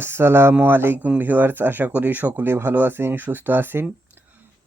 আসসালামু আলাইকুম ভিউয়ার্স, আশা করি সকলে ভালো আছেন, সুস্থ আছেন।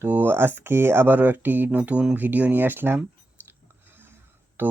তো আজকে আবারও একটি নতুন ভিডিও নিয়ে আসলাম। তো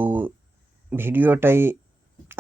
ভিডিওটাই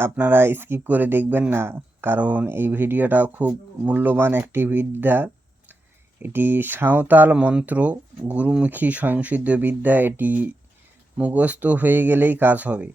আপনারা স্কিপ করে দেখবেন না, কারণ এই ভিডিওটা খুব মূল্যবান একটি বিদ্যা। এটি সাঁওতাল মন্ত্র, গুরুমুখী স্বয়ংসিদ্ধ বিদ্যা, এটি মুখস্থ হয়ে গেলেই কাজ হবে।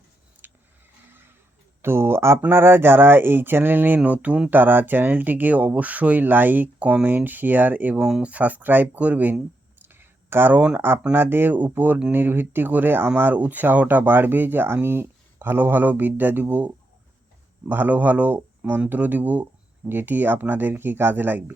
তো আপনারা যারা এই চ্যানেলে নতুন, তারা চ্যানেলটিকে অবশ্যই লাইক কমেন্ট শেয়ার এবং সাবস্ক্রাইব করবেন। কারণ আপনাদের উপর নির্ভিত্তি করে আমার উৎসাহটা বাড়বে যে আমি ভালো ভালো বিদ্যা দিব, ভালো ভালো মন্ত্র দিব, যেটি আপনাদেরকে কাজে লাগবে।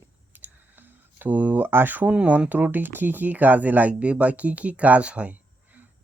তো আসুন মন্ত্রটি কি কি কাজে লাগবে বা কি কি কাজ হয়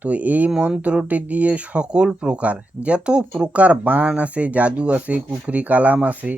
তো এই মন্ত্রটি দিয়ে সকল প্রকার, যত প্রকার বান আছে, জাদু আছে, কুফরি কালাম আছে,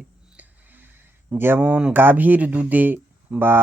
যেমন গাভীর দুধে বা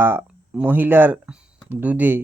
মহিলার দুধে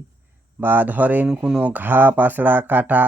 বা ধরেন কোনো ঘা পাসড়া কাটা,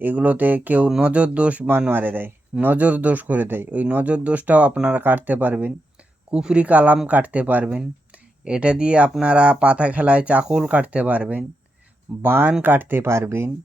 এগুলোতে কেউ নজর দোষ বান মারে দেয়, নজর দোষ করে দেয়। ওই নজর দোষটাও আপনারা কাটতে পারবেন, কুফরি কালাম কাটতে পারবেন, এটা দিয়ে আপনারা পাতা খেলায় চাকল কাটতে পারবেন বান কাটতে পারবেন।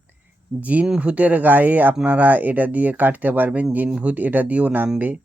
জিন ভূতের গায়ে আপনারা এটা দিয়ে কাটতে পারবেন, জিন ভূত এটা দিয়েও নামবে।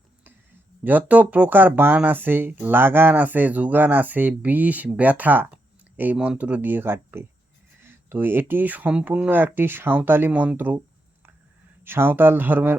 যত প্রকার বান আছে, লাগান আছে, জুগান আছে, বিষ, ব্যথা, এই মন্ত্র দিয়ে কাটবে। তো এটি সম্পূর্ণ একটি সাঁওতালি মন্ত্র। সাঁওতাল ধর্মের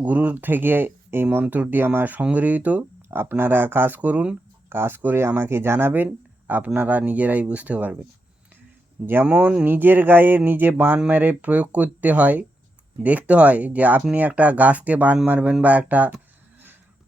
গুরুর থেকে এই মন্ত্রটি আমার সংগৃহীত। আপনারা কাজ করুন, কাজ করে আমাকে জানাবেন, আপনারা নিজেরাই বুঝতে পারবেন। যেমন নিজের গায়ে নিজে বান মেরে প্রয়োগ করতে হয়, দেখতে হয় যে আপনি একটা গাছকে বান মারবেন বা একটা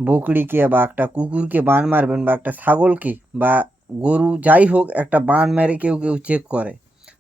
বকরিকে বা একটা কুকুরকে বান মারবেন বা একটা ছাগলকে বা গরু যাই হোক একটা বান মেরে কেউ কেউ চেক করে।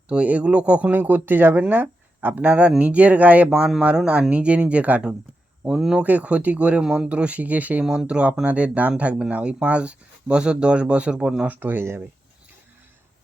তো এগুলো কখনোই করতে যাবেন না। আপনারা নিজের গায়ে বান মারুন আর নিজে নিজে কাটুন। অন্যকে ক্ষতি করে মন্ত্র শিখে সেই মন্ত্র আপনাদের দাম থাকবে না। ওই পাঁচ বছর, দশ বছর পর নষ্ট হয়ে যাবে।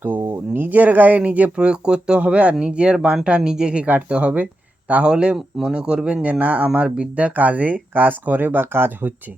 তো নিজের গায়ে নিজে প্রয়োগ করতে হবে আর নিজের বানটা নিজেকে কাটতে হবে। তাহলে মনে করবেন যে না, আমার বিদ্যা কাজে কাজ করে বা কাজ হচ্ছে।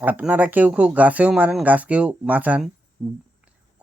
আপনারা কেউ কেউ গাছেও মারেন, গাছকেও বাঁচান,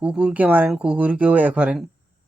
কুকুরকে মারেন, কুকুরকেও এ করেন।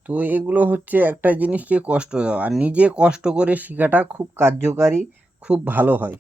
তো এগুলো হচ্ছে একটা জিনিসকে কষ্ট দেওয়া। আর নিজে কষ্ট করে শেখাটা খুব কার্যকারী, খুব ভালো হয়।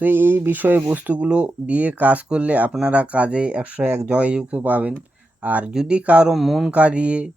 তো এই বিষয়বস্তুগুলো দিয়ে কাজ করলে আপনারা কাজে একশো এক জয়যুক্ত পাবেন। আর যদি কারও মন কাঁদিয়ে,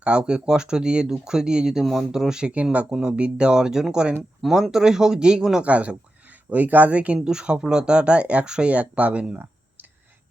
কাউকে কষ্ট দিয়ে, দুঃখ দিয়ে যদি মন্ত্র শেখেন বা কোনো বিদ্যা অর্জন করেন, মন্ত্রই হোক, যেই কোনো কাজ হোক, ওই কাজে কিন্তু সফলতাটা একশোই এক পাবেন না।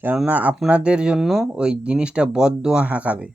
কেননা আপনাদের জন্য ওই জিনিসটা বদদোয়া হাঁকাবে।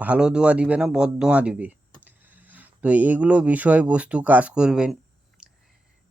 ভালো দোয়া দিবে না বদদোয়া দিবে। তো এগুলো বিষয়বস্তু কাজ করবেন।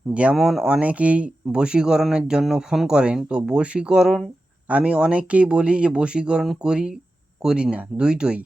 যেমন অনেকেই বশীকরণের জন্য ফোন করেন, তো বশীকরণ, আমি অনেককেই বলি যে বশীকরণ করি করি না, দুইটোই।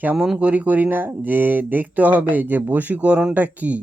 কেমন করি করি না? যে দেখতে হবে যে বশীকরণটা কি।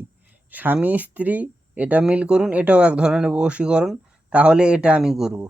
স্বামী, স্ত্রী, এটা মিল করুন, এটাও এক ধরনের বশীকরণ, তাহলে এটা আমি করব।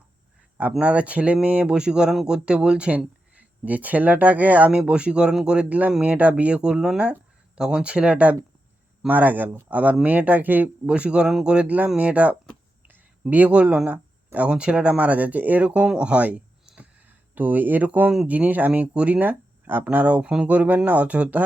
আপনারা ছেলে মেয়ে বশীকরণ করতে বলছেন, যে ছেলেটাকে আমি বশীকরণ করে দিলাম, মেয়েটা বিয়ে করল না, তখন ছেলেটা মারা গেল। আবার মেয়েটাকে বশীকরণ করে দিলাম, মেয়েটা বিয়ে করল না, এখন ছেলেটা মারা যাচ্ছে। এরকম হয়। তো এরকম জিনিস আমি করি না। আপনারাও ফোন করবেন না, অযথা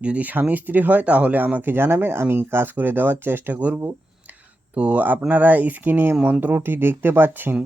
যদি স্বামী স্ত্রী হয় তাহলে আমাকে জানাবেন, আমি কাজ করে দেওয়ার চেষ্টা করব। তো আপনারা স্ক্রিনে মন্ত্রটি দেখতে পাচ্ছেন।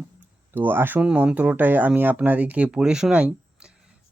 তো আসুন মন্ত্রটায় আমি আপনাদেরকে পড়ে শোনাই।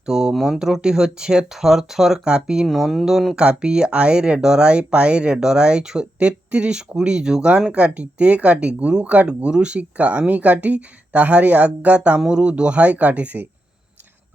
তো মন্ত্রটি হচ্ছে, থর থর কাঁপি, নন্দন কাঁপি আয়েরে ডরাই পায়েরে ডরাই তেত্রিশ কুড়ি যোগান কাটি, তে কাটি, গুরু কাট, গুরু শিক্ষা, আমি কাটি তাহারি আজ্ঞা তামরু দোহাই কাটিছে।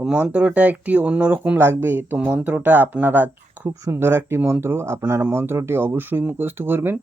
তো মন্ত্রটা একটি অন্যরকম লাগবে। তো মন্ত্রটা আপনারা, খুব সুন্দর একটি মন্ত্র। আপনারা মন্ত্রটি অবশ্যই মুখস্থ করবেন।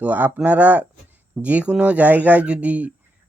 তো আপনারা যে কোনো জায়গায় যদি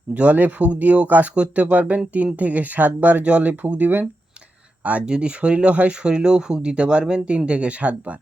জলে ফুক দিয়েও কাজ করতে পারবেন, তিন থেকে সাতবার জলে ফুক দিবেন। আর যদি শরীরে হয় শরীরেও ফুক দিতে পারবেন তিন থেকে সাতবার।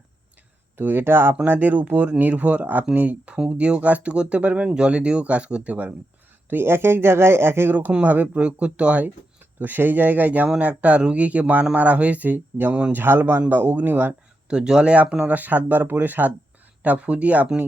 তো এটা আপনাদের উপর নির্ভর। আপনি ফুঁক দিয়েও কাজ করতে পারবেন, জলে দিয়েও কাজ করতে পারবেন। তো এক এক জায়গায় এক এক রকমভাবে প্রয়োগ করতে হয়। তো সেই জায়গায় যেমন একটা রুগীকে বান মারা হয়েছে, যেমন ঝাল বান বা অগ্নিবান, তো জলে আপনারা সাতবার পরে সাতটা ফু দিয়ে আপনি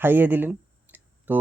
খাইয়ে দিলেন, তো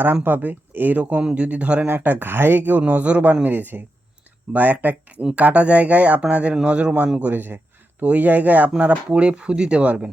আরাম পাবে। এইরকম যদি ধরেন একটা ঘায়ে কেউ নজরবান মেরেছে বা একটা কাটা জায়গায় আপনাদের নজরবান করেছে, তো ওই জায়গায় আপনারা পড়ে ফু দিতে পারবেন।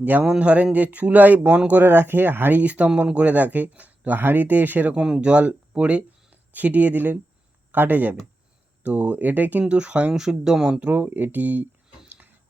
যেমন ধরেন যে চুলায় বন করে রাখে, হাঁড়ি স্তম্ভন করে রাখে, তো হাঁড়িতে সেরকম জল পড়ে ছিটিয়ে দিলেন, কাটে যাবে। তো এটা কিন্তু স্বয়ংসিদ্ধ মন্ত্র। এটি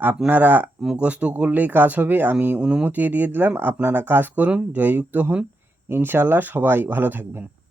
আপনারা মুখস্থ করলেই কাজ হবে। আমি অনুমতি দিয়ে দিলাম, আপনারা কাজ করুন, জয়যুক্ত হন। ইনশাল্লাহ সবাই ভালো থাকবেন।